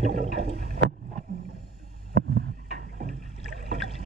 はい。